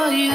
for you.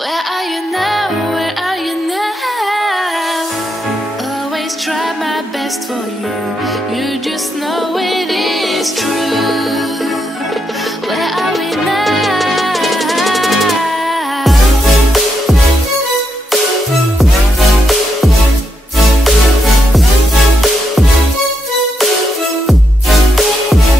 Where are you now? Where are you now? Always try my best for you. You just know it.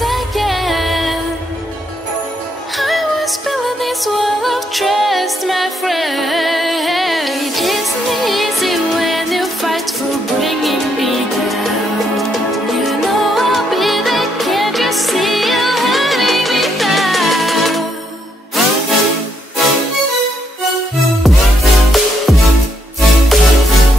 say